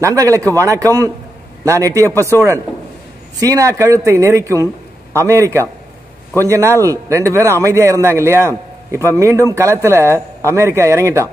நண்பர்களுக்கு வணக்கம். நான் எட்டியப்ப சோழன். சீனா கழுத்தை நெரிக்கும் அமெரிக்கா. கொஞ்ச நாள் ரெண்டு பேரும் அமைதியாக இருந்தாங்க இல்லையா? இப்போ மீண்டும் களத்தில் அமெரிக்கா இறங்கிட்டான்.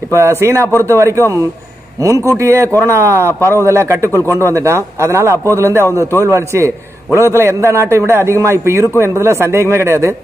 இப்போ சீனா பொறுத்த வரைக்கும் முன்கூட்டியே கொரோனா பரவுதலை கட்டுக்குள் கொண்டு வந்துட்டான். அதனால அப்போதுலேருந்து அவங்க தொழில் வளர்ச்சி உலகத்தில் எந்த நாட்டை விட அதிகமாக இப்போ இருக்கும் என்பதில் சந்தேகமே கிடையாது.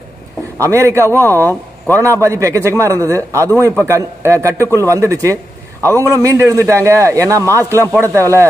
அமெரிக்காவும் கொரோனா பாதிப்பு எக்கச்சக்கமாக இருந்தது. அதுவும் இப்போ கண்- கட்டுக்குள் வந்துடுச்சு. அவங்களும் மீண்டு எழுந்துட்டாங்க. ஏன்னா மாஸ்க்லாம் போட தேவையில்ல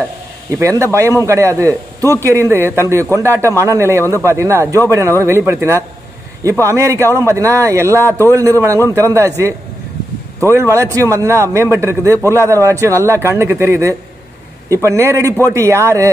இப்ப எந்த பயமும் கிடையாது. தூக்கி எறிந்து தன்னுடைய கொண்டாட்ட மனநிலையை வந்து பாத்தீங்கன்னா ஜோ பைடன் அவர் வெளிப்படுத்தினார். இப்போ அமெரிக்காவிலும் பார்த்தீங்கன்னா எல்லா தொழில் நிறுவனங்களும் திறந்தாச்சு. தொழில் வளர்ச்சியும் பார்த்தீங்கன்னா மேம்பட்டு இருக்குது பொருளாதார வளர்ச்சியும் நல்லா கண்ணுக்கு தெரியுது. இப்போ நேரடி போட்டி யாரு?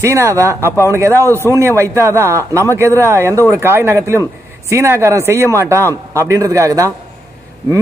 சீனா தான் அப்போ அவனுக்கு ஏதாவது சூன்யம் வைத்தாதான் நமக்கு எதிராக எந்த ஒரு காய் நகத்திலும் சீனாக்காரன் செய்ய மாட்டான் அப்படின்றதுக்காக தான்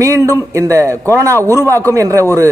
மீண்டும் இந்த கொரோனா உருவாக்கும் என்ற ஒரு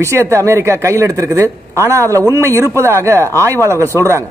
விஷயத்தை அமெரிக்கா கையில் எடுத்திருக்குது. ஆனால் அதில் உண்மை இருப்பதாக ஆய்வாளர்கள் சொல்றாங்க.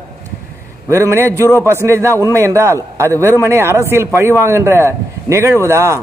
வெறுமனே ஜீரோ பர்சன்டேஜ் தான் உண்மை என்றால் அது வெறுமனே அரசியல் பழிவாங்குகின்ற நிகழ்வு தான்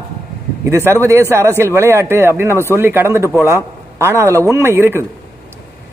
இது சர்வதேச அரசியல் விளையாட்டு அப்படின்னு நம்ம சொல்லி கடந்துட்டு போகலாம் ஆனால் அதில் உண்மை இருக்குது.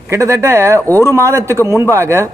கிட்டத்தட்ட ஒரு மாதத்துக்கு முன்பாக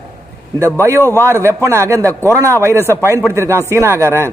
இந்த பயோ வார் வெப்பனாக இந்த கொரோனா வைரஸை பயன்படுத்தியிருக்கான் சீனாகாரன்.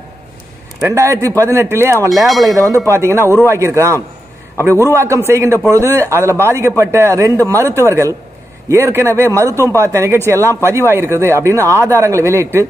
ரெண்டாயிரத்தி பதினெட்டுலேயே அவன் லேபில் இதை வந்து பார்த்தீங்கன்னா உருவாக்கியிருக்கிறான். அப்படி உருவாக்கம் செய்கின்ற பொழுது அதில் பாதிக்கப்பட்ட ரெண்டு மருத்துவர்கள் ஏற்கனவே மருத்துவம் பார்த்த நிகழ்ச்சி எல்லாம் பதிவாயிருக்கிறது அப்படின்னு ஆதாரங்களை வெளியிட்டு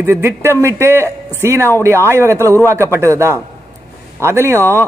இது திட்டமிட்டு சீனாவுடைய ஆய்வகத்தில் உருவாக்கப்பட்டது தான் அதுலேயும்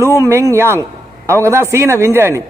லூ மெங் யாங் அவங்க தான் சீன விஞ்ஞானி.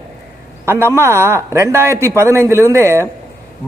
அந்த அம்மா ரெண்டாயிரத்தி பதினைஞ்சிலிருந்தே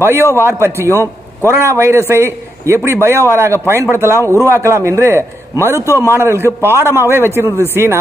பயோ வார் பற்றியும் கொரோனா வைரஸை எப்படி பயோ வாராக பயன்படுத்தலாம் உருவாக்கலாம் என்று மருத்துவ மாணவர்களுக்கு பாடமாகவே வச்சிருந்தது சீனா.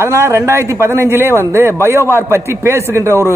அதனால் ரெண்டாயிரத்தி பதினஞ்சிலே வந்து பயோவார் பற்றி பேசுகின்ற ஒரு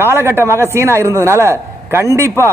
காலகட்டமாக சீனா இருந்ததுனால கண்டிப்பா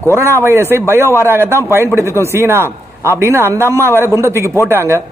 கொரோனா வைரஸை பயோவாராக தான் பயன்படுத்திருக்கும் சீனா அப்படின்னு அந்த அம்மா வேற குண்டை தூக்கி போட்டாங்க.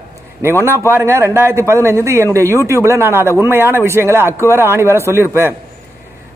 நீங்க ஒன்னா பாருங்க ரெண்டாயிரத்தி பதினஞ்சு என்னுடைய யூடியூப்ல நான் அதை உண்மையான விஷயங்களை அக்கு வேற ஆணி வேற சொல்லியிருப்பேன்.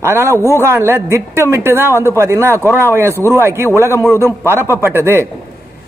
அதனால ஊகான்ல திட்டமிட்டு தான் வந்து பாத்தீங்கன்னா கொரோனா வைரஸ் உருவாக்கி உலகம் முழுவதும் பரப்பப்பட்டது.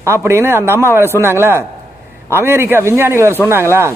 அப்படின்னு அந்த அம்மா வேற சொன்னாங்களா? அமெரிக்கா விஞ்ஞானிகள் வேற சொன்னாங்களா?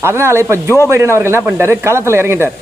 அதனால இப்ப ஜோ பைடன் அவர்கள் என்ன பண்ணிட்டாரு? களத்துல இறங்கிட்டார்.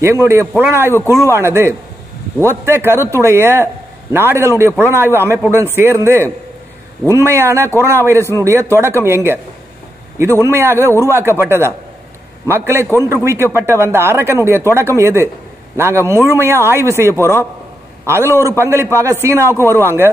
எங்களுடைய புலனாய்வு குழுவானது ஒத்த கருத்துடைய நாடுகளுடைய புலனாய்வு அமைப்புடன் சேர்ந்து உண்மையான கொரோனா வைரஸினுடைய தொடக்கம் எங்க? இது உண்மையாகவே உருவாக்கப்பட்டதா? மக்களை கொன்று குவிக்கப்பட்ட வந்த அரக்கனுடைய தொடக்கம் எது? நாங்கள் முழுமையாக ஆய்வு செய்ய போகிறோம் அதில் ஒரு பங்களிப்பாக சீனாவுக்கும் வருவாங்க.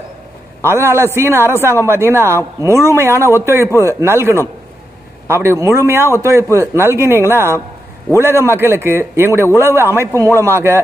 அதனால சீன அரசாங்கம் பார்த்தீங்கன்னா முழுமையான ஒத்துழைப்பு நல்கணும். அப்படி முழுமையாக ஒத்துழைப்பு நல்கினீங்கன்னா உலக மக்களுக்கு எங்களுடைய உளவு அமைப்பு மூலமாக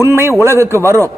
உண்மை உலகுக்கு வரும்.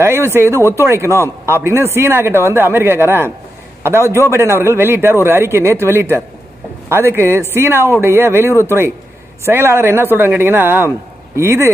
தயவு செய்து ஒத்துழைக்கணும் அப்படின்னு சீனா கிட்ட வந்து அமெரிக்காக்காரன் அதாவது ஜோ பைடன் அவர்கள் வெளியிட்டார் ஒரு அறிக்கை நேற்று வெளியிட்டார். அதுக்கு சீனாவுடைய வெளியுறவுத்துறை செயலாளர் என்ன சொல்றாங்க கேட்டீங்கன்னா இது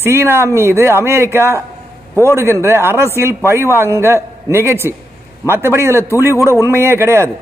சீனா மீது அமெரிக்கா போடுகின்ற அரசியல் பழிவாங்க நிகழ்ச்சி. மற்றபடி இதில் துளி கூட உண்மையே கிடையாது.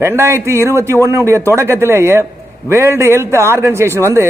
ரெண்டாயிரத்தி இருபத்தி ஒன்னுடைய தொடக்கத்திலேயே வேர்ல்டு ஹெல்த் ஆர்கனைசேஷன் வந்து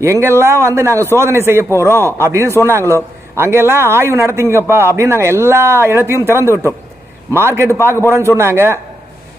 எங்கெல்லாம் வந்து நாங்கள் சோதனை செய்ய போகிறோம் அப்படின்னு சொன்னாங்களோ அங்கெல்லாம் ஆய்வு நடத்திங்கப்பா அப்படின்னு நாங்கள் எல்லா இடத்தையும் திறந்து விட்டோம். மார்க்கெட் பார்க்க போகிறோன்னு சொன்னாங்க.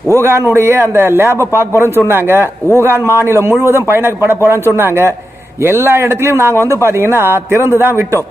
ஊகானுடைய அந்த லேபை பார்க்க போகிறோன்னு சொன்னாங்க. ஊகான் மாநிலம் முழுவதும் பயணப்பட போகிறோன்னு சொன்னாங்க. எல்லா இடத்துலையும் நாங்கள் வந்து பார்த்தீங்கன்னா திறந்து தான் விட்டோம்.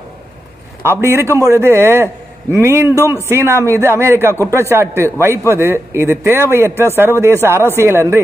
அப்படி இருக்கும் பொழுது மீண்டும் சீனா மீது அமெரிக்கா குற்றச்சாட்டு வைப்பது இது தேவையற்ற சர்வதேச அரசியல் அன்று.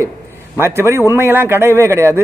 மற்றபடி உண்மையெல்லாம் கிடையவே கிடையாது.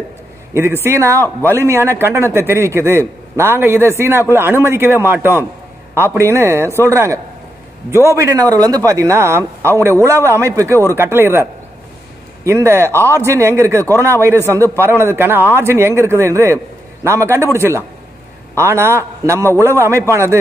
இதுக்கு சீனா வலிமையான கண்டனத்தை தெரிவிக்குது. நாங்க இதை சீனாக்குள்ள அனுமதிக்கவே மாட்டோம் அப்படின்னு சொல்றாங்க. ஜோ பைடன் அவர்கள் வந்து பாத்தீங்கன்னா அவங்களுடைய உளவு அமைப்புக்கு ஒரு கட்டளை இடுறார் இந்த ஆர்ஜின் எங்க இருக்குது கொரோனா வைரஸ் வந்து பரவுனதுக்கான ஆர்ஜின் எங்க இருக்குது என்று நாம கண்டுபிடிச்சிடலாம். ஆனா நம்ம உளவு அமைப்பானது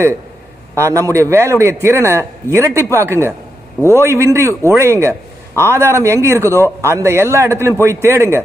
நம்முடைய வேலையுடைய திறனை இரட்டிப்பாக்குங்க. ஓய்வின்றி உழையுங்க. ஆதாரம் எங்க இருக்குதோ அந்த எல்லா இடத்துலையும் போய் தேடுங்க.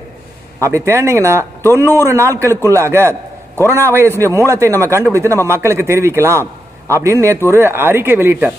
அப்படி தேடினீங்கன்னா தொண்ணூறு நாட்களுக்குள்ளாக கொரோனா வைரஸுடைய மூலத்தை நம்ம கண்டுபிடித்து நம்ம மக்களுக்கு தெரிவிக்கலாம் அப்படின்னு நேற்று ஒரு அறிக்கை வெளியிட்டார்.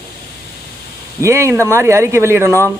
ஏன் இந்த மாதிரி அறிக்கை வெளியிடணும்?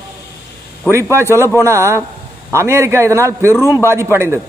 குறிப்பாக சொல்ல போனால் அமெரிக்கா இதனால் பெரும் பாதிப்பு அடைந்தது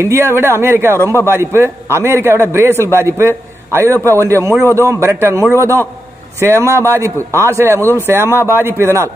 இந்தியாவை விட அமெரிக்கா ரொம்ப பாதிப்பு. அமெரிக்கா விட பிரேசில் பாதிப்பு. ஐரோப்பிய ஒன்றியம் முழுவதும் பிரிட்டன் முழுவதும் சேம பாதிப்பு. ஆஸ்திரேலியா முழுவதும் சேமா பாதிப்பு இதனால்.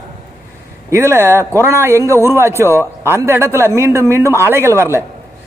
இதுல கொரோனா எங்க உருவாச்சோ அந்த இடத்துல மீண்டும் மீண்டும் அலைகள் வரல.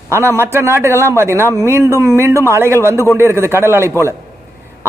ஆனா மற்ற நாட்டுகள்லாம் பாத்தீங்கன்னா மீண்டும் மீண்டும் அலைகள் வந்து கொண்டே இருக்குது கடல் அலை போல.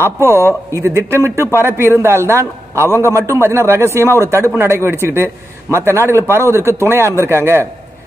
அப்போ இது திட்டமிட்டு பரப்பி இருந்தால்தான் அவங்க மட்டும் பார்த்தீங்கன்னா ரகசியமா ஒரு தடுப்பு நடக்க வச்சுக்கிட்டு மற்ற நாடுகள் பரவுவதற்கு துணையா இருந்திருக்காங்க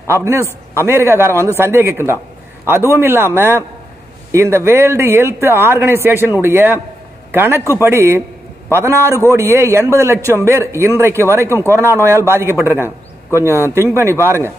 அப்படின்னு அமெரிக்காக்காரன் வந்து சந்தேகிக்கின்றான் அதுவும் இல்லாம இந்த வேர்ல்டு ஹெல்த் ஆர்கனைசேஷனுடைய கணக்குப்படி பதினாறு கோடியே எண்பது லட்சம் பேர் இன்றைக்கு வரைக்கும் கொரோனா நோயால் பாதிக்கப்பட்டிருக்காங்க. கொஞ்சம் திங்க் பண்ணி பாருங்க.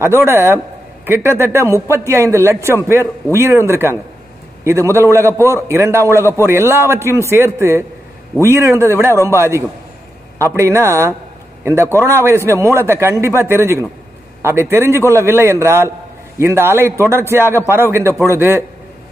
அதோட கிட்டத்தட்ட முப்பத்தி ஐந்து லட்சம் பேர் உயிரிழந்திருக்காங்க. இது முதல் உலகப் போர் இரண்டாம் உலகப் போர் எல்லாவற்றையும் சேர்த்து உயிரிழந்ததை விட ரொம்ப அதிகம். அப்படின்னா இந்த கொரோனா வைரஸின் மூலத்தை கண்டிப்பாக தெரிஞ்சுக்கணும். அப்படி தெரிஞ்சு கொள்ளவில்லை என்றால் இந்த அலை தொடர்ச்சியாக பரவுகின்ற பொழுது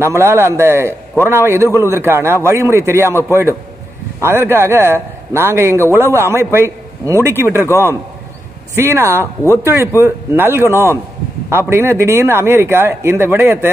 நம்மளால் அந்த கொரோனாவை எதிர்கொள்வதற்கான வழிமுறை தெரியாமல் போயிடும். அதற்காக நாங்கள் எங்கள் உளவு அமைப்பை முடுக்கி விட்டிருக்கோம். சீனா ஒத்துழைப்பு நல்கணும் அப்படின்னு திடீர்னு அமெரிக்கா இந்த விடயத்தை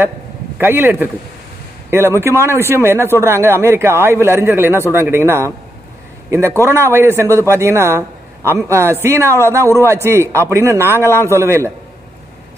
கையில் எடுத்திருக்கு. இதில் முக்கியமான விஷயம் என்ன சொல்கிறாங்க அமெரிக்க ஆய்வில் அறிஞர்கள் என்ன சொல்கிறாங்க கேட்டிங்கன்னா இந்த கொரோனா வைரஸ் என்பது பாத்தீங்கன்னா சீனாவில் தான் உருவாச்சு அப்படின்னு நாங்களாம் சொல்லவே இல்லை.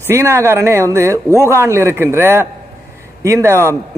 சீனாக்காரனே வந்து ஊகானில் இருக்கின்ற இந்த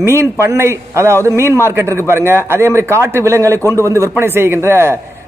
மீன் பண்ணை அதாவது மீன் மார்க்கெட் இருக்கு பாருங்க அதே மாதிரி காட்டு விலங்குகளை கொண்டு வந்து விற்பனை செய்கின்ற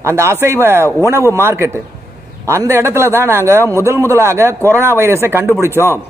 அந்த அசைவ உணவு மார்க்கெட்டு. அந்த இடத்துல தான் நாங்கள் முதல் முதலாக கொரோனா வைரஸை கண்டுபிடிச்சோம்.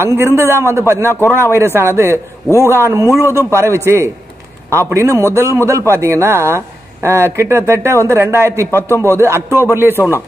அங்கிருந்து தான் வந்து பாத்தீங்கன்னா கொரோனா வைரஸ் ஆனது ஊகான் முழுவதும் பரவிச்சு. அப்படின்னு முதல் முதல் பாத்தீங்கன்னா கிட்டத்தட்ட வந்து ரெண்டாயிரத்தி பத்தொன்பது அக்டோபர்லயே சொன்னான்.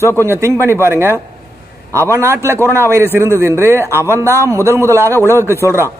ஸோ கொஞ்சம் திங்க் பண்ணி பாருங்க. அவன் நாட்டில் கொரோனா வைரஸ் இருந்தது என்று அவன் தான் முதல் முதலாக உலகுக்கு சொல்றான்.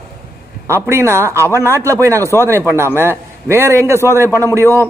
அப்படின்னா அவன் நாட்டில் போய் நாங்கள் சோதனை பண்ணாம வேற எங்க சோதனை பண்ண முடியும்?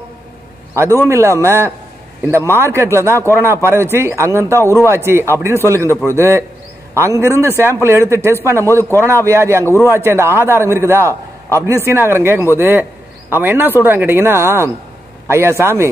அதுவும் இல்லாம இந்த மார்க்கெட்ல தான் கொரோனா பரவிச்சு அங்கே தான் உருவாச்சு அப்படின்னு சொல்லுகின்ற பொழுது அங்கிருந்து சாம்பிள் எடுத்து டெஸ்ட் பண்ணும்போது கொரோனா வியாதி அங்கே உருவாச்சு அந்த ஆதாரம் இருக்குதா? அப்படின்னு சீனாகரன் கேட்கும்போது அவன் என்ன சொல்கிறான் கேட்டிங்கன்னா ஐயா சாமி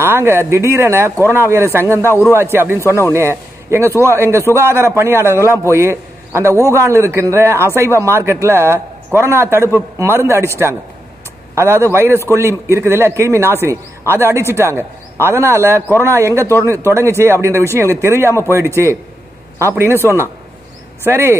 நாங்கள் திடீரென கொரோனா வைரஸ் அங்கிருந்து தான் உருவாச்சு அப்படின்னு சொன்ன உடனே எங்கள் சுகா எங்கள் சுகாதார பணியாளர்கள்லாம் போய் அந்த ஊகானில் இருக்கின்ற அசைவ மார்க்கெட்டில் கொரோனா தடுப்பு மருந்து அடிச்சிட்டாங்க. அதாவது வைரஸ் கொல்லி இருக்குது இல்லையா கிருமி நாசினி அதை அடிச்சிட்டாங்க. அதனால கொரோனா எங்கே தொடங்குச்சு அப்படின்ற விஷயம் எனக்கு தெரியாமல் போயிடுச்சு அப்படின்னு சொன்னான். சரி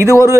இது ஒரு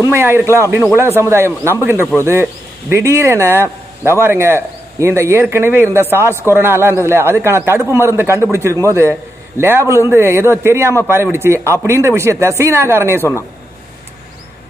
உண்மையா இருக்கலாம் அப்படின்னு உலக சமுதாயம் நம்புகின்ற பொழுது திடீரென இதோ பாருங்க இந்த ஏற்கனவே இருந்த சார்ஸ் கொரோனா எல்லாம் இருந்ததுல அதுக்கான தடுப்பு மருந்து கண்டுபிடிச்சிருக்கும் போது லேபிள் இருந்து ஏதோ தெரியாம பரவிடுச்சு அப்படின்ற விஷயத்த சீனாக்காரனே சொன்னான்.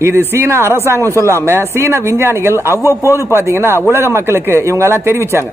இது சீனா அரசாங்கம் சொல்லாம சீன விஞ்ஞானிகள் அவ்வப்போது பாத்தீங்கன்னா உலக மக்களுக்கு இவங்க எல்லாம் தெரிவிச்சாங்க.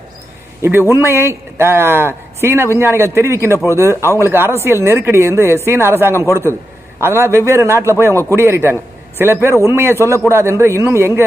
இப்படி உண்மையை சீன விஞ்ஞானிகள் தெரிவிக்கின்ற பொழுது அவங்களுக்கு அரசியல் நெருக்கடி வந்து சீன அரசாங்கம் கொடுத்தது. அதனால வெவ்வேறு நாட்டில் போய் அவங்க குடியேறிட்டாங்க. சில பேர் உண்மையை சொல்லக்கூடாது என்று இன்னும் எங்க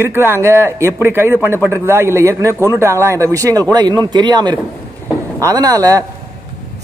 இருக்கிறாங்க? எப்படி கைது பண்ணப்பட்டிருக்குதா? இல்லை ஏற்கனவே கொண்டுட்டாங்களா என்ற விஷயங்கள் கூட இன்னும் தெரியாம இருக்கு. அதனால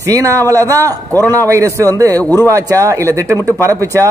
சீனாவில் தான் கொரோனா வைரஸ் வந்து உருவாச்சா? இல்லை திட்டமிட்டு பரப்பிச்சா?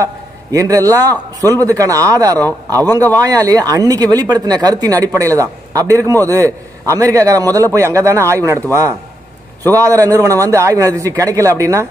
என்றெல்லாம் சொல்வதற்கான ஆதாரம் அவங்க வாயாலே அன்னைக்கு வெளிப்படுத்தின கருத்தின் அடிப்படையில் தான். அப்படி இருக்கும்போது அமெரிக்காக்காரன் முதல்ல போய் அங்கே தானே ஆய்வு நடத்துவான்? சுகாதார நிறுவனம் வந்து ஆய்வு நடத்திச்சு கிடைக்கல அப்படின்னா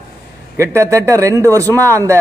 கிட்டத்தட்ட ரெண்டு வருஷமா அந்த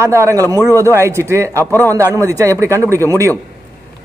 ஆதாரங்களை முழுவதும் அழிச்சிட்டு அப்புறம் வந்து அனுமதிச்சா எப்படி கண்டுபிடிக்க முடியும்?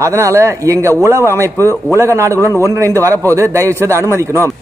அதனால எங்க உளவு அமைப்பு உலக நாடுகளுடன் ஒன்றிணைந்து வரப்போது தயவு செய்து அனுமதிக்கணும்.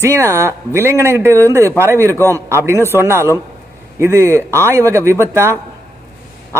சீனா விலங்கினங்கிட்டிருந்து பரவி இருக்கும் அப்படின்னு சொன்னாலும் இது ஆய்வக விபத்தா?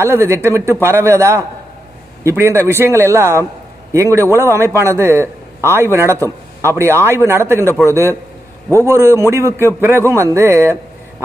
அல்லது திட்டமிட்டு பரவதா இப்படின்ற விஷயங்கள் எல்லாம் எங்களுடைய உளவு அமைப்பானது ஆய்வு நடத்தும். அப்படி ஆய்வு நடத்துகின்ற பொழுது ஒவ்வொரு முடிவுக்கு பிறகும் வந்து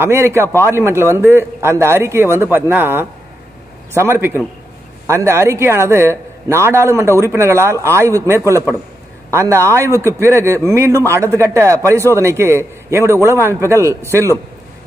அமெரிக்கா பார்லிமெண்ட்ல வந்து அந்த அறிக்கையை வந்து பார்த்தீங்கன்னா சமர்ப்பிக்கணும். அந்த அறிக்கையானது நாடாளுமன்ற உறுப்பினர்களால் ஆய்வு மேற்கொள்ளப்படும். அந்த ஆய்வுக்கு பிறகு மீண்டும் அடுத்த கட்ட பரிசோதனைக்கு எங்களுடைய உளவு அமைப்புகள் செல்லும்.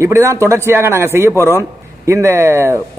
இப்படிதான் தொடர்ச்சியாக நாங்கள் செய்ய போறோம். இந்த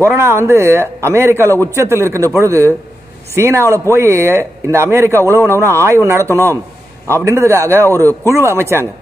கொரோனா வந்து அமெரிக்காவில் உச்சத்தில் இருக்கின்ற பொழுது சீனாவில் போய் இந்த அமெரிக்கா உழவு ஆய்வு நடத்தணும் அப்படின்றதுக்காக ஒரு குழுவை அமைச்சாங்க.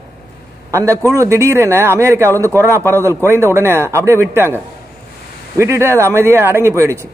அந்த குழு திடீரென அமெரிக்காவில் வந்து கொரோனா பரவுதல் குறைந்த உடனே அப்படியே விட்டாங்க விட்டுட்டு அது அமைதியாக அடங்கி போயிடுச்சு.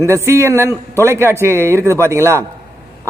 இந்த சிஎன்என் தொலைக்காட்சி இருக்குது பார்த்தீங்களா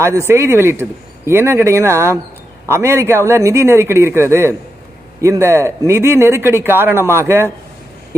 அது செய்தி வெளியிட்டது. என்ன கேட்டீங்கன்னா அமெரிக்காவில் நிதி நெருக்கடி இருக்கிறது. இந்த நிதி நெருக்கடி காரணமாக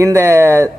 இந்த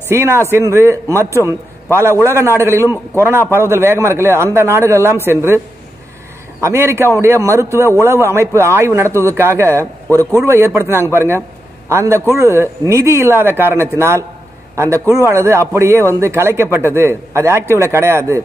சீனா சென்று மற்றும் பல உலக நாடுகளிலும் கொரோனா பரவுதல் வேகமாக இருக்குல்ல அந்த நாடுகள் எல்லாம் சென்று அமெரிக்காவுடைய மருத்துவ உளவு அமைப்பு ஆய்வு நடத்துவதற்காக ஒரு குழுவை ஏற்படுத்தினாங்க பாருங்க. அந்த குழு நிதி இல்லாத காரணத்தினால் அந்த குழுவானது அப்படியே வந்து கலைக்கப்பட்டது. அது ஆக்டிவ்ல கிடையாது.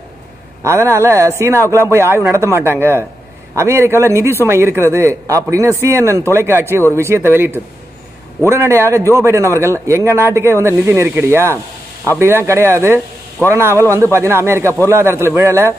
அதனால சீனாவுக்கெல்லாம் போய் ஆய்வு நடத்த மாட்டாங்க. அமெரிக்காவில் நிதி சுமை இருக்கிறது அப்படின்னு சிஎன்என் தொலைக்காட்சி ஒரு விஷயத்தை வெளியிட்டது. உடனடியாக ஜோ பைடன் அவர்கள் எங்க நாட்டுக்கே வந்து நிதி நெருக்கடியா? அப்படிலாம் கிடையாது. கொரோனாவில் வந்து பார்த்தீங்கன்னா அமெரிக்கா பொருளாதாரத்தில் விழலை.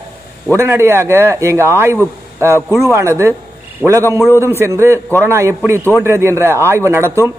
உடனடியாக எங்கள் ஆய்வு குழுவானது உலகம் முழுவதும் சென்று கொரோனா எப்படி தோன்றியது என்ற ஆய்வு நடத்தும்.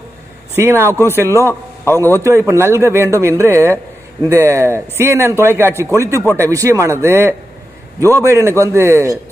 சீனாவுக்கும் செல்லும். அவங்க ஒத்துழைப்பு நல்க வேண்டும் என்று இந்த சிஎன்என் தொலைக்காட்சி கொளித்து போட்ட விஷயமானது ஜோ பைடனுக்கு வந்து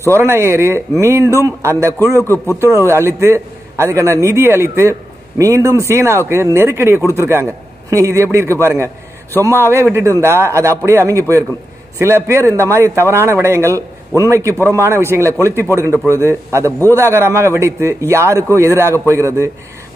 சொரணை ஏறி மீண்டும் அந்த குழுவுக்கு புத்துணர்வு அளித்து அதுக்கான நிதி அளித்து மீண்டும் சீனாவுக்கு நெருக்கடியை கொடுத்துருக்காங்க. இது எப்படி இருக்கு பாருங்க. சும்மாவே விட்டுட்டு இருந்தா அது அப்படியே அமைங்கி போயிருக்கும். சில பேர் இந்த மாதிரி தவறான விடயங்கள் உண்மைக்கு புறம்பான விஷயங்களை கொளுத்தி போடுகின்ற பொழுது அது பூதாகரமாக வெடித்து யாருக்கும் எதிராக போகிறது.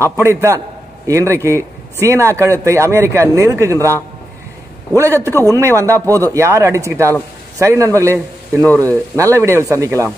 அப்படித்தான் இன்றைக்கு சீனா கழுத்தை அமெரிக்கா நெருக்குகின்றான். உலகத்துக்கு உண்மை வந்தா போதும். யார் அடிச்சுக்கிட்டாலும். சரி நண்பர்களே இன்னொரு நல்ல வீடியோவில் சந்திக்கலாம்.